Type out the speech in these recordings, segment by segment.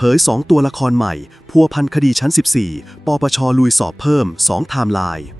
เผย 2 ตัวละครใหม่ พัวพันคดีชั้น 14 ปปชลุยสอบเพิ่ม 2 ไทม์ไลน์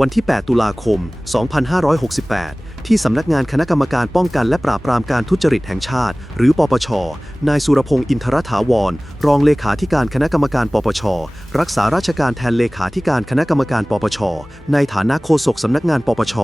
วันที่ 8 ตุลาคม 2568 ที่สำนักงานคณะกรรมการป้องกันและปราบปรามการทุจริตแห่งชาติ หรือปปช นายสุรพงศ์อินทรถาวร รองเลขาธิการคณะกรรมการปปช รักษาราชการแทนเลขาธิการคณะกรรมการปปช ในฐานะโฆษกสำนักงานปปช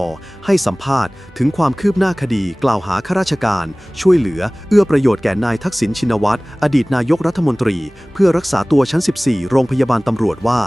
ให้สัมภาษณ์ ถึงความคืบหน้าคดีกล่าวหาข้าราชการ ช่วยเหลือ เอื้อประโยชน์แก่นายทักษิณชินวัตรอดีตนายกรัฐมนตรี เพื่อรักษาตัวชั้น 14 โรงพยาบาลตำรวจว่า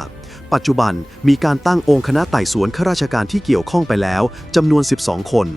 ปัจจุบันมีการตั้งองค์คณะไต่สวนข้าราชการที่เกี่ยวข้องไปแล้วจำนวน 12 คน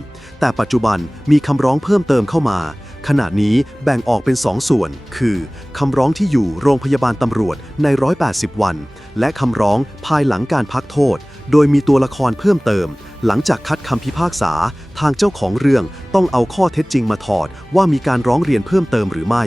แต่ปัจจุบันมีคำร้องเพิ่มเติมเข้ามา ขณะนี้แบ่งออกเป็น 2 ส่วน คือคำร้องที่อยู่โรงพยาบาลตำรวจใน 180 วัน และคำร้องภายหลังการพักโทษ โดยมีตัวละครเพิ่มเติม หลังจากคัดคำพิพากษา ทางเจ้าของเรื่องต้องเอาข้อเท็จจริงมาถอดว่ามีการร้องเรียนเพิ่มเติมหรือไม่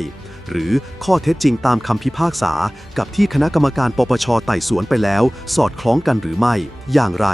หรือข้อเท็จจริงตามคำพิพากษา กับที่คณะกรรมการปปชไต่สวนไปแล้ว สอดคล้องกันหรือไม่ อย่างไร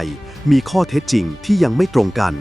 มีข้อเท็จจริงที่ยังไม่ตรงกัน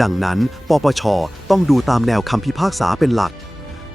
ดังนั้น ปปช ต้องดูตามแนวคำพิพากษาเป็นหลัก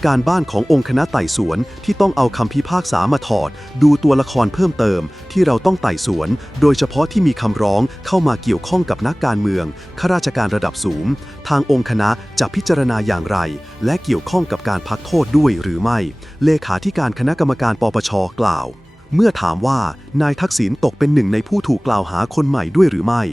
การบ้านขององค์คณะไต่สวนที่ต้องเอาคำพิพากษามาถอด ดูตัวละครเพิ่มเติม ที่เราต้องไต่สวน โดยเฉพาะที่มีคำร้องเข้ามาเกี่ยวข้องกับนักการเมืองข้าราชการระดับสูง ทางองค์คณะจะพิจารณาอย่างไร และเกี่ยวข้องกับการพักโทษด้วยหรือไม่ เลขาธิการคณะกรรมการปปชกล่าว เมื่อถามว่านายทักษิณตกเป็นหนึ่งในผู้ถูกกล่าวหาคนใหม่ด้วยหรือไม่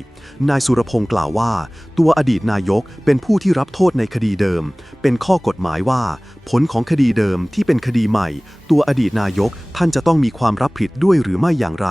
นายสุรพงศ์กล่าวว่า ตัวอดีตนายกเป็นผู้ที่รับโทษในคดีเดิม เป็นข้อกฎหมายว่า ผลของคดีเดิมที่เป็นคดีใหม่ ตัวอดีตนายกท่านจะต้องมีความรับผิดด้วยหรือไม่อย่างไร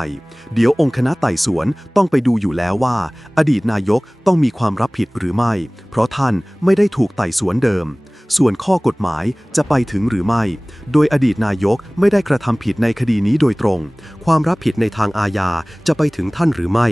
เดี๋ยวองค์คณะไต่สวนต้องไปดูอยู่แล้วว่า อดีตนายกต้องมีความรับผิดหรือไม่ เพราะท่านไม่ได้ถูกไต่สวนเดิม ส่วนข้อกฎหมายจะไปถึงหรือไม่ โดยอดีตนายกไม่ได้กระทำผิดในคดีนี้โดยตรง ความรับผิดในทางอาญาจะไปถึงท่านหรือไม่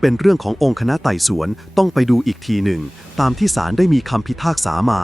เป็นเรื่องขององค์คณะไต่สวนต้องไปดูอีกทีหนึ่ง ตามที่ศาลได้มีคำพิพากษามา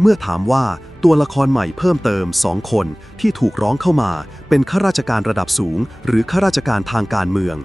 เมื่อถามว่า ตัวละครใหม่เพิ่มเติมสองคนที่ถูกร้องเข้ามา เป็นข้าราชการระดับสูง หรือข้าราชการทางการเมือง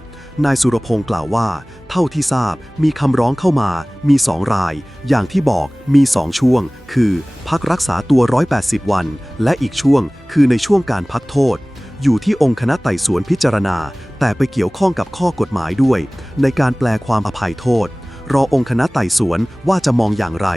นายสุรพงศ์กล่าวว่า เท่าที่ทราบมีคำร้องเข้ามา มีสองราย อย่างที่บอกมีสองช่วง คือ พักรักษาตัว 180 วัน และอีกช่วงคือในช่วงการพักโทษ อยู่ที่องค์คณะไต่สวนพิจารณา แต่ไปเกี่ยวข้องกับข้อกฎหมายด้วย ในการแปลความอภัยโทษ รอองค์คณะไต่สวนว่าจะมองอย่างไร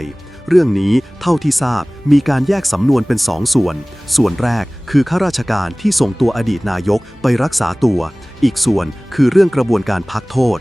เรื่องนี้เท่าที่ทราบมีการแยกสำนวนเป็นสองส่วน ส่วนแรกคือข้าราชการที่ส่งตัวอดีตนายกไปรักษาตัว อีกส่วนคือเรื่องกระบวนการพักโทษ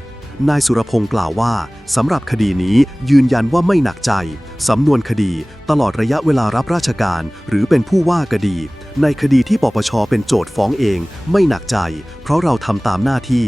นายสุรพงศ์กล่าวว่าสำหรับคดีนี้ยืนยันว่าไม่หนักใจสำนวนคดี ตลอดระยะเวลารับราชการ หรือเป็นผู้ว่าคดี ในคดีที่ปปชเป็นโจทย์ฟ้องเอง ไม่หนักใจ เพราะเราทำตามหน้าที่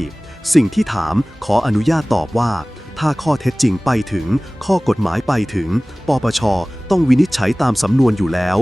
สิ่งที่ถามขออนุญาตตอบว่า ถ้าข้อเท็จจริงไปถึง ข้อกฎหมายไปถึง ปปช ต้องวินิจฉัยตามสำนวนอยู่แล้ว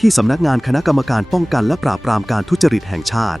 ที่สำนักงานคณะกรรมการป้องกันและปราบปรามการทุจริตแห่งชาติ